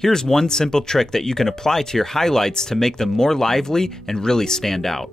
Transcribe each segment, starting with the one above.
Here's one simple trick that you can apply to your highlights to make them more lively and really stand out.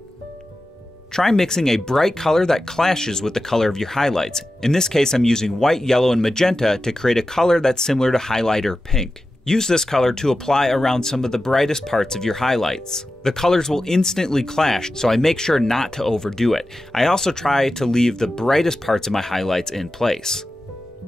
Try mixing a bright color that clashes with the color of your highlights. In this case, I'm using white, yellow, and magenta to create a color that's similar to highlighter pink. Use this color to apply around some of the brightest parts of your highlights. The colors will instantly clash, so I make sure not to overdo it. I also try to leave the brightest parts of my highlights in place.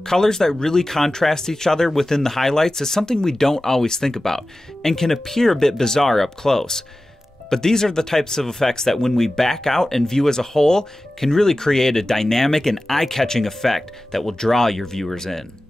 Colors that really contrast each other within the highlights is something we don't always think about, and can appear a bit bizarre up close. But these are the types of effects that when we back out and view as a whole, can really create a dynamic and eye-catching effect that will draw your viewers in.